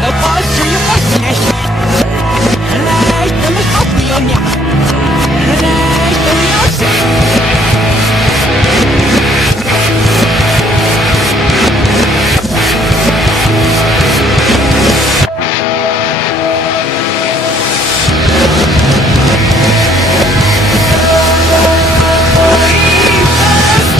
the buzz